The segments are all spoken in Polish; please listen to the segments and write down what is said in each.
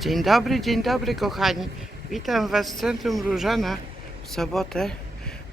Dzień dobry, dzień dobry kochani. Witam Was w centrum Różana w sobotę.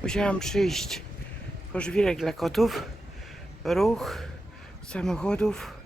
Musiałam przyjść po żwirek dla kotów. Ruch samochodów.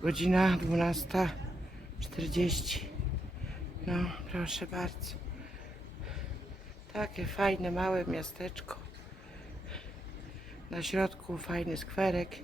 Godzina 12.40. No, proszę bardzo. Takie fajne, małe miasteczko. Na środku fajny skwerek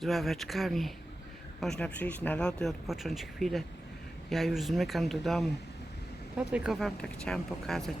z ławeczkami. Można przyjść na lody, odpocząć chwilę. Ja już zmykam do domu. To tylko Wam tak chciałam pokazać.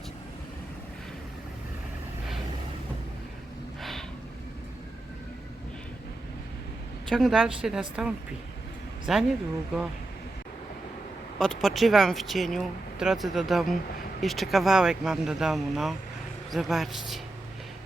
Ciąg dalszy nastąpi. Za niedługo. Odpoczywam w cieniu w drodze do domu. Jeszcze kawałek mam do domu, no. Zobaczcie.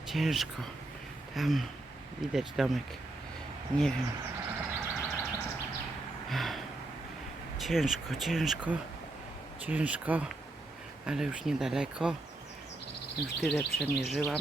Ciężko. Tam widać domek. Nie wiem. Ciężko, ciężko, ciężko, ale już niedaleko. Już tyle przemierzyłam.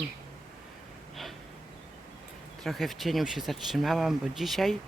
Trochę w cieniu się zatrzymałam, bo dzisiaj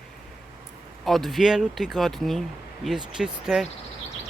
od wielu tygodni jest czyste,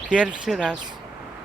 pierwszy raz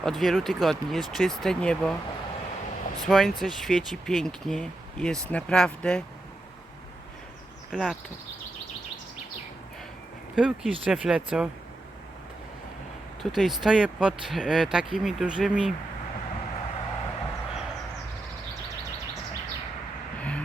od wielu tygodni jest czyste niebo. Słońce świeci pięknie, jest naprawdę lato. Pyłki z drzew lecą. Tutaj stoję pod e, takimi dużymi.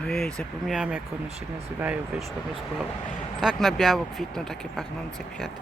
Ojej, zapomniałam jak one się nazywają, wyszło mi z głowy. Tak na biało kwitną takie pachnące kwiaty.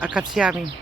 Akacjami.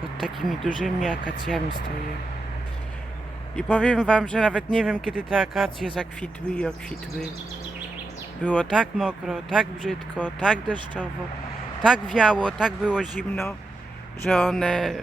Pod takimi dużymi akacjami stoję. I powiem wam, że nawet nie wiem kiedy te akacje zakwitły i okwitły. Było tak mokro, tak brzydko, tak deszczowo tak wiało, tak było zimno, że one.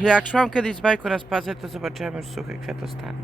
Jak szłam kiedyś z bajką na spacer, to zobaczyłam już suche kwiatostany.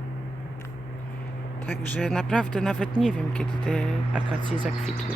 Także naprawdę nawet nie wiem, kiedy te akacje zakwitły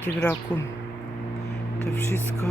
w tym roku. To wszystko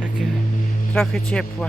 takie trochę ciepła.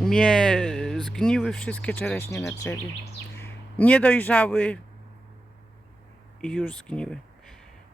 Mnie zgniły wszystkie czereśnie na drzewie. Nie dojrzały i już zgniły.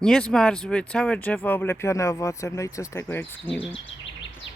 Nie zmarzły, całe drzewo oblepione owocem. No i co z tego, jak zgniły?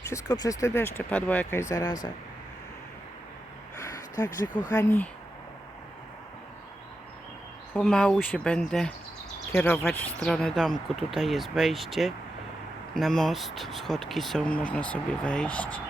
Wszystko przez te deszcze padła jakaś zaraza. Także, kochani, pomału się będę kierować w stronę domku. Tutaj jest wejście na most. Schodki są, można sobie wejść.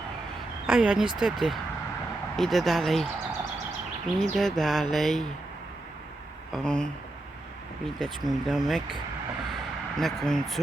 A ja niestety idę dalej. Idę dalej. O, widać mój domek na końcu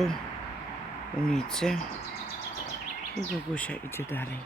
ulicy i Bogusia idzie dalej.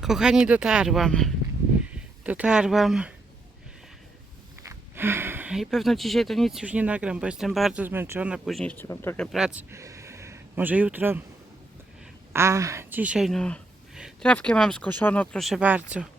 Kochani, dotarłam. Dotarłam. I pewno dzisiaj to nic już nie nagram, bo jestem bardzo zmęczona. Później jeszcze mam trochę pracy. Może jutro. A dzisiaj no trawkę mam skoszoną, proszę bardzo.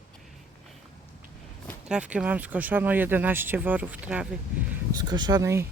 Trawkę mam skoszoną, 11 worów trawy skoszonej.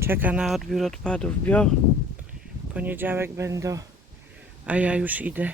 Czeka na odbiór odpadów bio. Poniedziałek będą, a ja już idę.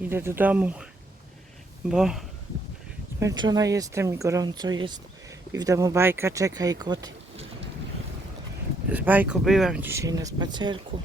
Idę do domu, bo zmęczona jestem i gorąco jest. I w domu bajka czeka i koty. Z bajką byłam dzisiaj na spacerku.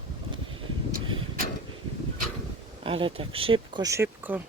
Ale tak szybko, szybko.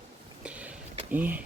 I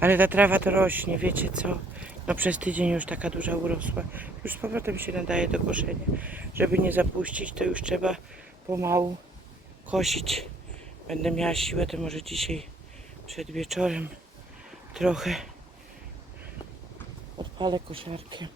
Ale ta trawa to rośnie, wiecie co? No przez tydzień już taka duża urosła. Już z powrotem się nadaje do koszenia. Żeby nie zapuścić, to już trzeba pomału kosić. Będę miała siłę, to może dzisiaj przed wieczorem trochę odpalę koszarkę.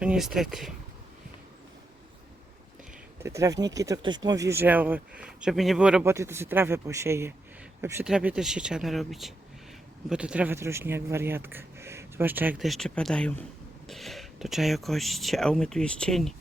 No niestety. Te trawniki to ktoś mówi, że żeby nie było roboty, to sobie trawę posieje. A przy trawie też się trzeba narobić. Bo ta trawa rośnie jak wariatka. Zwłaszcza jak deszcze padają. To trzeba ją kosić. A u mnie tu jest cień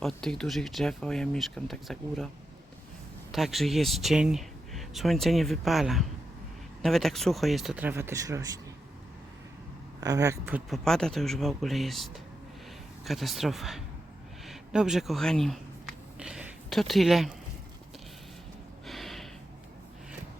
od tych dużych drzew. O, ja mieszkam tak za górą. Także jest cień. Słońce nie wypala. Nawet jak sucho jest, to trawa też rośnie. A jak po- popada, to już w ogóle jest katastrofa. Dobrze, kochani. To tyle.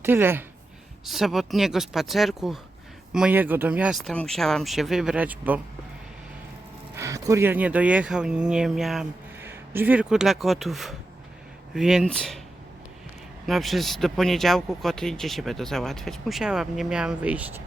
Tyle z sobotniego spacerku. mojego do miasta musiałam się wybrać, bo kurier nie dojechał nie miałam żwirku dla kotów, więc no przez do poniedziałku koty gdzie się będą załatwiać? Musiałam, nie miałam wyjścia.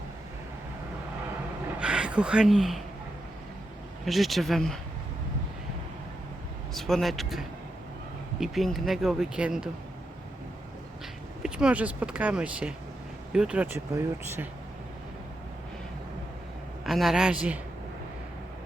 Kochani, życzę Wam słoneczka i pięknego weekendu. Być może spotkamy się jutro czy pojutrze. A na razie,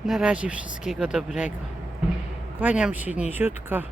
na razie wszystkiego dobrego. Kłaniam się niziutko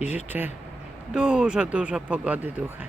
i życzę dużo, dużo pogody ducha.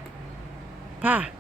Pa!